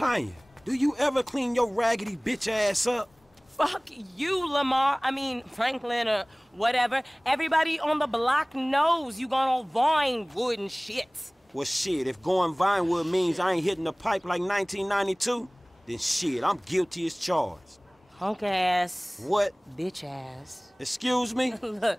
Tonya, do you ever clean your raggedy bitch ass up? Fuck you, Lamar. I mean, Franklin or whatever. Everybody on the block knows you gone on Vinewood and shit. Well, shit, if going Vinewood means I ain't hitting the pipe like 1992, then shit, I'm guilty as charged. Punk ass. What? Bitch ass. Excuse me? Look,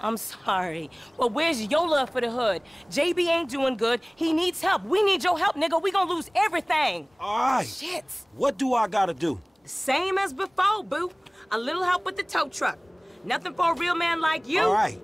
I'm sorry, but where's your love for the hood? JB ain't doing good. He needs help. We need your help, nigga. We gonna lose everything. All right. Shit. What do I gotta do? Same as before, boo. A little help with the tow truck. Nothing for a real man like you. All right.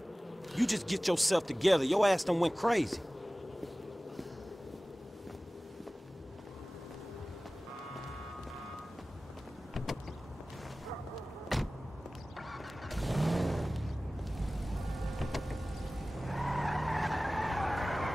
You just get yourself together. Your ass done went crazy.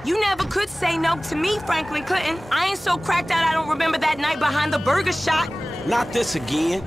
You never could say no to me, Franklin Clinton. I ain't so cracked out I don't remember that night behind the burger shop. Not this again.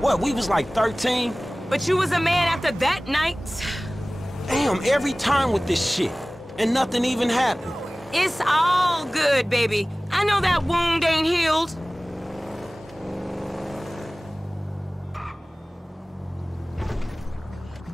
What, we was like 13? But you was a man after that night. Damn, every time with this shit. And nothing even happened. It's all good, baby. I know that wound ain't healed.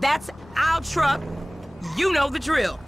That's our truck. You know the drill.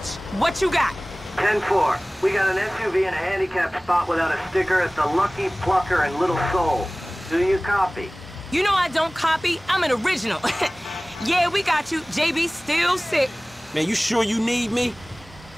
Dispatch, what you got? 10-4. We got an SUV in a handicapped spot without a sticker at the Lucky Plucker in Little Seoul. Do you copy? You know I don't copy. I'm an original. yeah, we got you. JB still sick. Man, you sure you need me?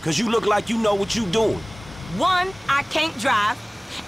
Cause you look like you know what you doing. One, I can't drive.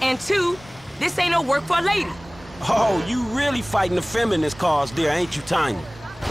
And two, this ain't no work for a lady. Oh, you really fighting the feminist cause there, ain't you, Tonya?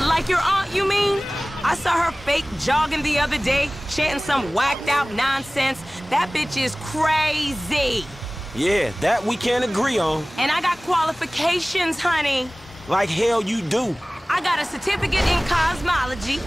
Like your aunt, you mean? I saw her fake jogging the other day, chanting some whacked out nonsense. That bitch is crazy. Yeah, that we can't agree on. And I got qualifications, honey. Like hell you do. I got a certificate in cosmology.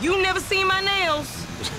You never seen my nails.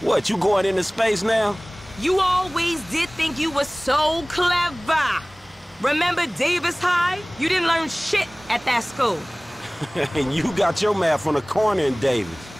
What, you going into space now? You always did think you were so clever. Remember Davis High? You didn't learn shit at that school. and you got your math from the corner in Davis.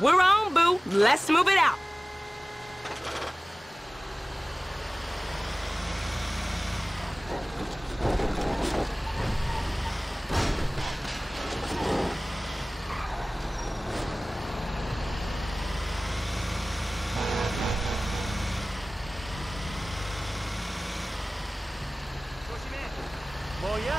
We're on, boo. Let's move it out.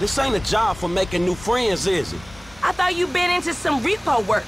This ain't a job for making new friends, is it? I thought you'd been into some repo work.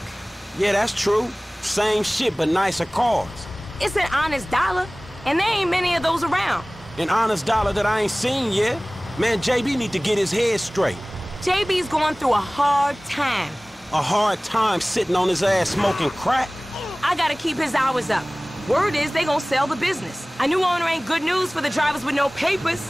Yeah, that's true. Same shit, but nicer cars. It's an honest dollar, and there ain't many of those around. An honest dollar that I ain't seen yet. Man, JB need to get his head straight. JB's going through a hard time. A hard time sitting on his ass smoking crack. I gotta keep his hours up. Word is they gonna sell the business. A new owner ain't good news for the drivers with no papers.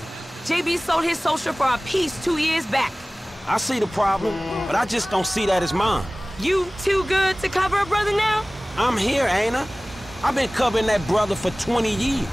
JB sold his social for a piece two years back. I see the problem, but I just don't see that as mine. You too good to cover a brother now? I'm here, I? I've been covering that brother for 20 years.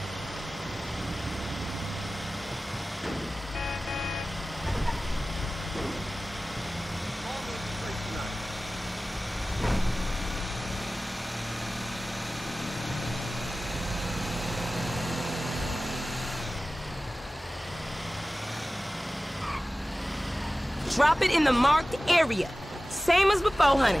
Drop it in the marked area. Same as before, honey.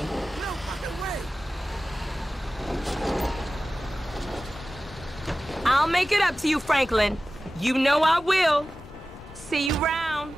I'll make it up to you, Franklin. You know I will. See you round.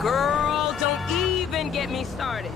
Girl, don't even get me started.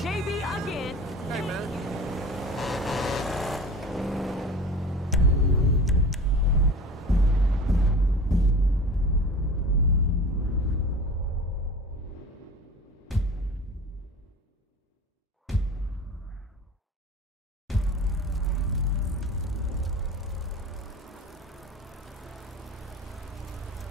JB again. Hey, man.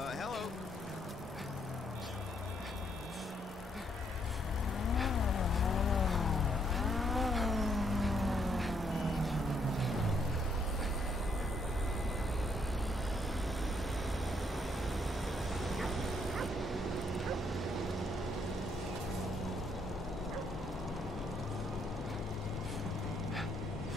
Uh, hello.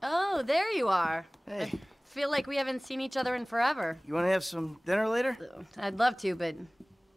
Oh, there you are. Hey, Feel like we haven't seen each other in forever. you want to have some dinner later? Uh, I'd love to, but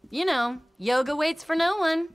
you know, yoga waits for no one.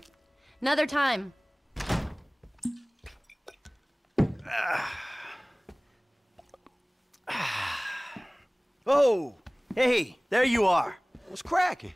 Another time. Ah. Oh, hey, there you are. What's cracking?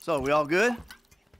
So, we all good?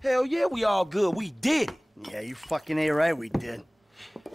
Hell yeah, we all good. We did it. Yeah, you fucking A right, we did.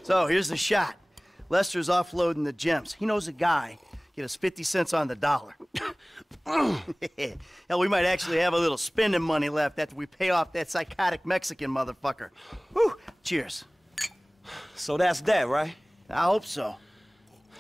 So, here's the shot. Lester's offloading the gems. He knows a guy. Get us 50 cents on the dollar. Hell, we might actually have a little spending money left after we pay off that psychotic Mexican motherfucker. Whew, cheers. So that's that, right? I hope so.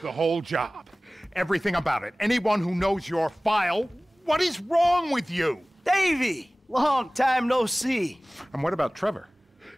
The whole job. Everything about it. Anyone who knows your file, what is wrong with you? Davy! Long time no see. And what about Trevor?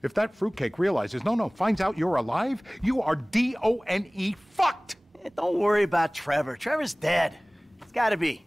If that fruitcake realizes, no, no, finds out you're alive, you are D O N E fucked! Eh, don't worry about Trevor. Trevor's dead. It's gotta be.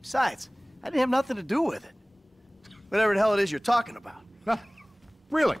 Besides, I didn't have nothing to do with it. Whatever the hell it is you're talking about. Huh? Really?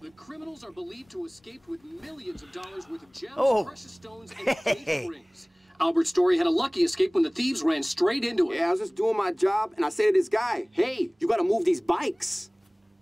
The criminals are believed to escape with millions of dollars worth of gems, Oh. precious stones, and engagement rings. Albert Story had a lucky escape when the thieves ran straight into him. Yeah, I was just doing my job, and I say to this guy, hey, you gotta move these bikes.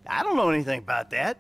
I don't know anything about that.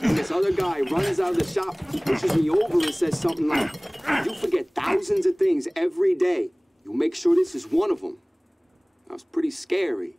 This other guy runs out of the shop, pushes me over, and says something like, you forget thousands of things every day. You make sure this is one of them. That was pretty scary.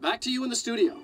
Back to you in the studio.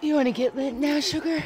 You want to get lit now, sugar?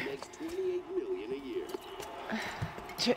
Tre-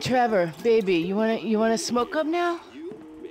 Trevor, baby, you want to you want to smoke up now?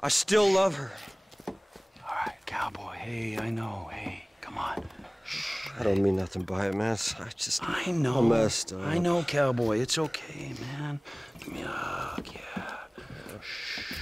I still love her. All right, cowboy. Hey, I know. Hey, come on. Shh, I don't mean nothing by it, man. I just. I know. I messed up. I know, cowboy. It's okay, man. Give me a hug. Yeah. Shh.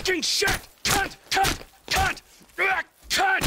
Fucking shit! Cut! Cut! Cut! Cut!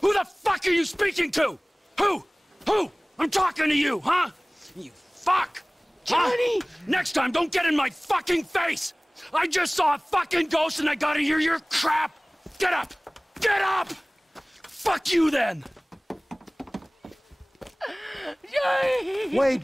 Who the fuck are you speaking to? Who? Who? I'm talking to you, huh? You fuck! Johnny! Next time, don't get in my fucking face! I just saw a fucking ghost and I gotta hear your crap! Get up! Get up! Fuck you then! Johnny! Wait.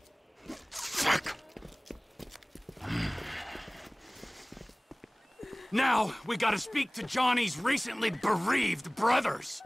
Now, we gotta speak to Johnny's recently bereaved brothers.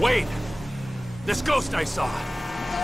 Wait! This ghost I saw.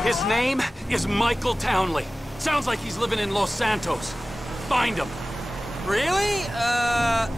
His name is Michael Townley. Sounds like he's living in Los Santos. Find him. Really? Uh,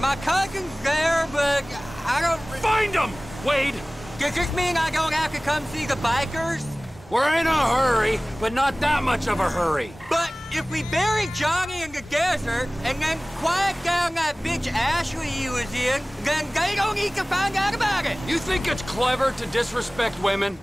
my cousin's there, but I don't... Find him, Wade! Does this mean I don't have to come see the bikers? We're in a hurry, but not that much of a hurry. But if we bury Johnny in the desert and then quiet down that bitch Ashley he was in, then they don't need to find out about it. You think it's clever to disrespect women?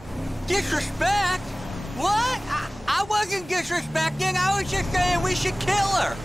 Disrespect? What? I, I wasn't disrespecting. I was just saying we should kill her.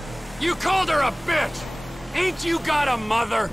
You called her a bitch! Ain't you got a mother?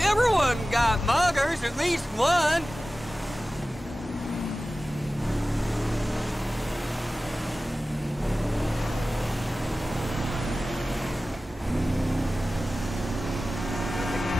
Everyone got mothers, at least one.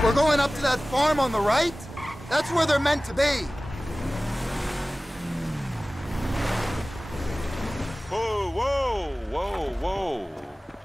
We're going up to that farm on the right? That's where they're meant to be.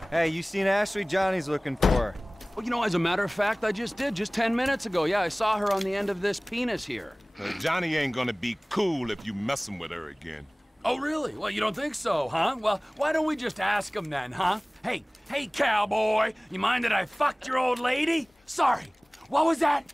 Hey, you seen Ashley Johnny's looking for? her. Well, you know, as a matter of fact, I just did, just 10 minutes ago. Yeah, I saw her on the end of this penis here. Uh, Johnny ain't gonna be cool if you messing with her again. Oh, really? Well, you don't think so, huh? Well, why don't we just ask him then, huh? Hey, hey, cowboy, you mind that I fucked your old lady? Sorry. What was that?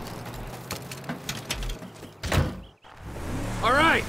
All right.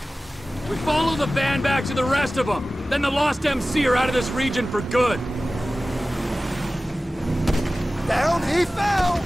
We follow the band back to the rest of them. Then the Lost MC are out of this region for good. Down he fell.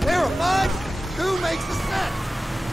Verified. Who makes the set?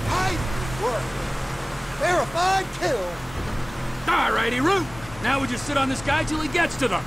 Hide work. Verified kill. All righty, Root. Now we just sit on this guy till he gets to them.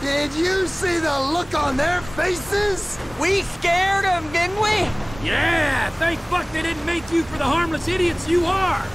Did you see the look on their faces? We scared them, didn't we? Yeah, thank fuck they didn't make you for the harmless idiots you are.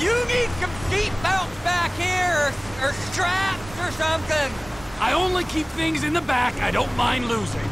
You need some seat belts back here, or, or straps or something. I only keep things in the back I don't mind losing.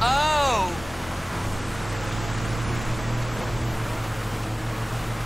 Oh.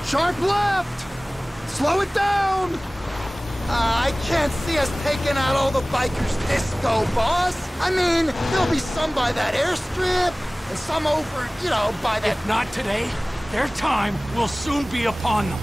Sharp left! Slow it down! Uh, I can't see us taking out all the bikers disco, boss. I mean, there'll be some by that airstrip, and some over, you know, by that... If not today, their time will soon be upon them.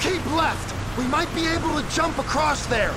Keep left. We might be able to jump across there.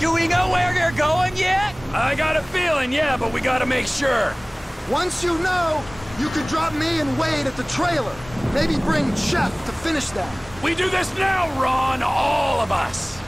Do we know where they're going yet? I got a feeling, yeah, but we gotta make sure. Once you know, you could drop me and Wade at the trailer. Maybe bring Chef to finish them. We do this now, Ron! All of us!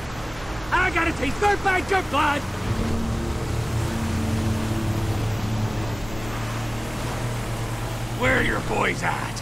I gotta take third by good blood! Where are your boys at?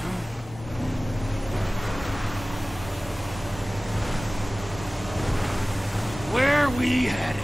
Where we headed?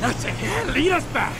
That's it. Yeah, lead us back.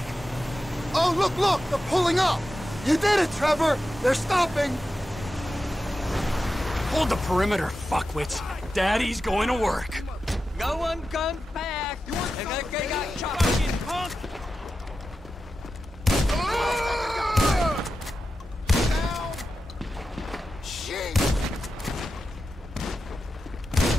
Oh, look, look! They're pulling up! You did it, Trevor! They're stopping! Hold the perimeter, fuckwits. Daddy's going to work. No one comes back unless they got fucking punk.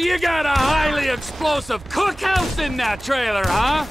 You got a highly explosive cookhouse in that trailer, huh?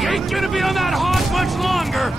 You ain't gonna be on that hog much longer!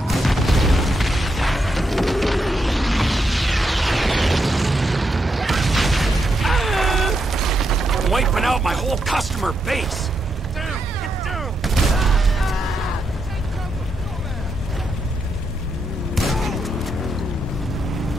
Wiping out my whole customer base!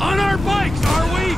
On our bikes, are we?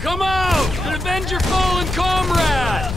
Come out and avenge your fallen comrade!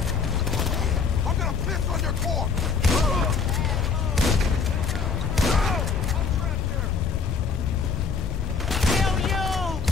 I'm gonna piss on your corpse!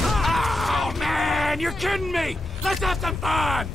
Oh, man, you're kidding me! Let's have fun!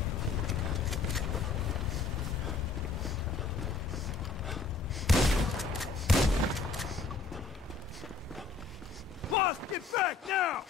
Boss, get back now!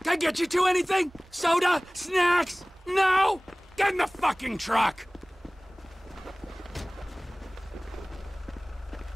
Can I get you two anything? Soda? Snacks? No? Get in the fucking truck!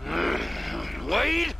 Wade?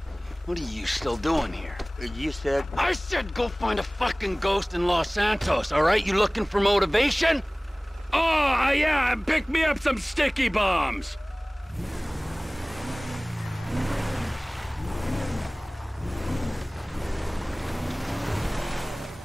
What are you still doing here? You said... I said go find a fucking ghost in Los Santos, all right? You looking for motivation? Oh, uh, yeah, pick me up some sticky bombs.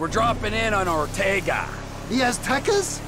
We're dropping in on Ortega. The Aztecas?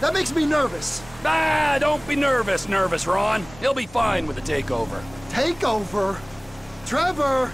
That makes me nervous. Ah, don't be nervous, nervous Ron. He'll be fine with the takeover. Takeover? Trevor!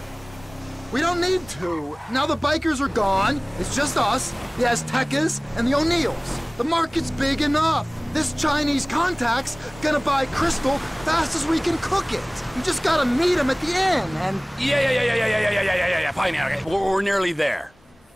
We don't need to. Now the bikers are gone. It's just us, the Aztecas, and the O'Neills. The market's big enough. This Chinese contact's gonna buy crystal fast as we can cook it. We just gotta meet him at the inn, and... Yeah, yeah, yeah, yeah, yeah, yeah, yeah, yeah, yeah, yeah, yeah, fine, okay. We're, we're nearly there.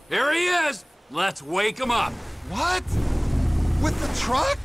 Here he is. Let's wake him up. What? With the truck?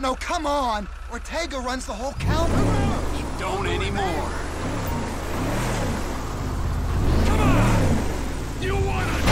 No, come on. Ortega runs the whole counter. You don't anymore. Come on! You wanna...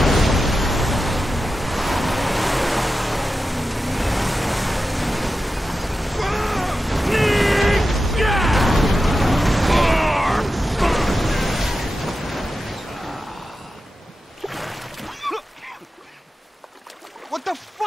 What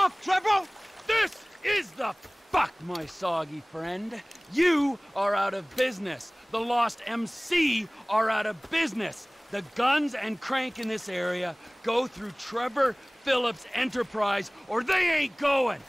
fuck, Trevor? This is the fuck, my soggy friend. You are out of business. The Lost MC are out of business. The guns and crank in this area go through Trevor Philips Enterprise, or they ain't going.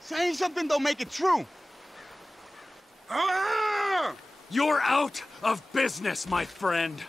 Saying something don't make it true. Ah! You're out of business, my friend.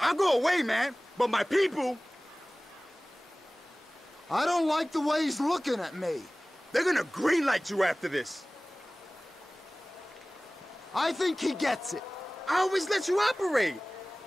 I'll go away, man, but my people, I don't like the way he's looking at me. they're gonna greenlight you after this. I think he gets it. I always let you operate.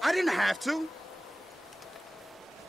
I didn't have to.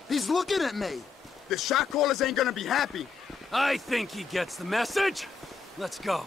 He's looking at me. The shot callers ain't gonna be happy. I think he gets the message. Let's go.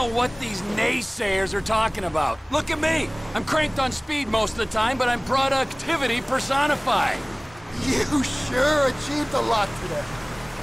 Know what these naysayers are talking about. Look at me. I'm cranked on speed most of the time, but I'm productivity personified. You sure achieved a lot today.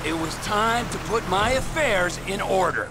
It was time to put my affairs in order.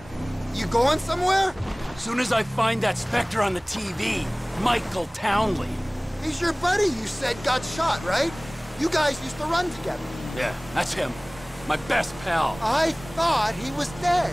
You going somewhere? Soon as I find that Spectre on the TV, Michael Townley. He's your buddy you said got shot, right? You guys used to run together. Yeah, that's him. My best pal. I thought he was dead.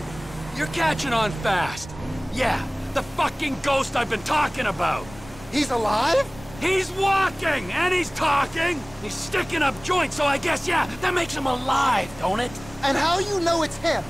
You're catching on fast. Yeah, the fucking ghost I've been talking about. He's alive? He's walking, and he's talking. He's sticking up joints, so I guess, yeah, that makes him alive, don't it? And how you know it's him?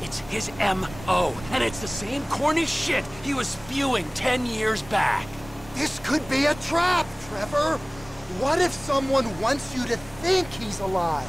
It's his M.O., and it's the same corny shit he was spewing ten years back. This could be a trap, Trevor. What if someone wants you to think he's alive?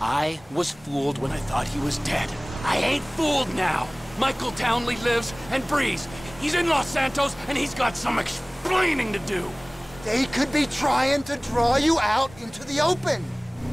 I was fooled when I thought he was dead. I ain't fooled now. Michael Townley lives and breathes. He's in Los Santos, and he's got some explaining to do. They could be trying to draw you out into the open.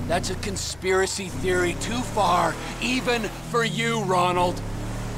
That's a conspiracy theory too far, even for you, Ronald.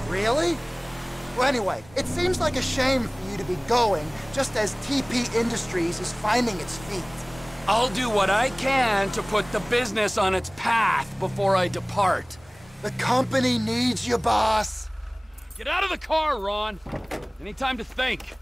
Really? Well, anyway, it seems like a shame for you to be going just as TP Industries is finding its feet. I'll do what I can to put the business on its path before I depart. The company needs you, boss. Get out of the car, Ron. Any time to think.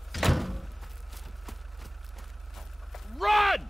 Run!